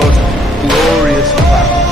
most glorious clouds.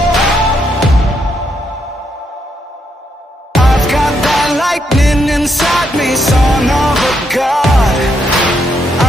I've got that lightning inside me, son of a god.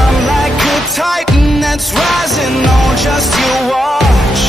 I'm like a titan that's rising on just you watch.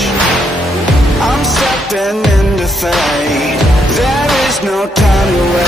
I'm stepping into fate. There is no time to wait.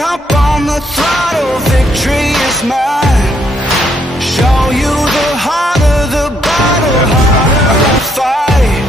Up on the throttle, victory is mine. Show you the heart of the battle, harder the fight.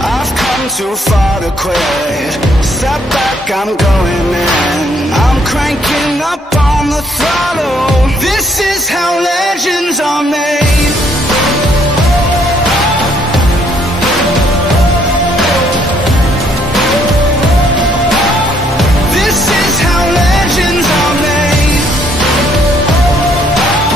I've come too far to quit. Step back, I'm going in. I'm cranking up on the throttle. This is how legends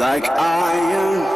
Like iron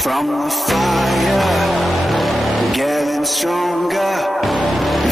from the fire Getting stronger.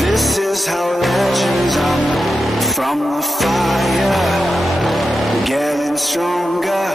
This is how legends are. From the fire Getting stronger.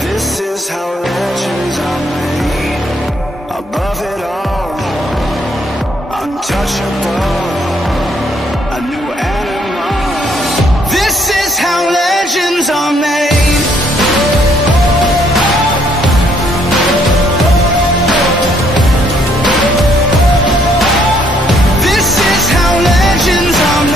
This is how